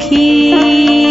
সূর্যমুখী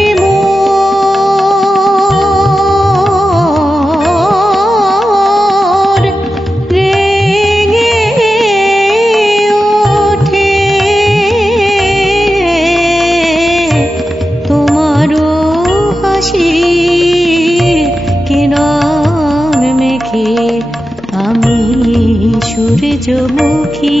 সূর্যমুখী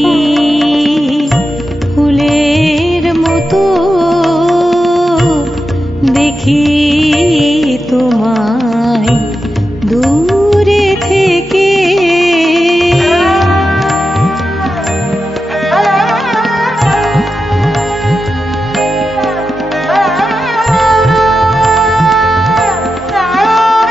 ফুলের মতো দেখি তোমায়।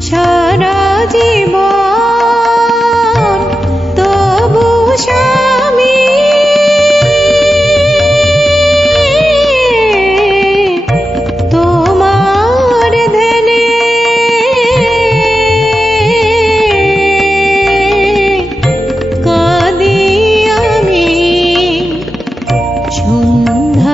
সারা জীবন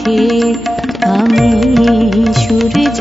মুখে আমি সূর্য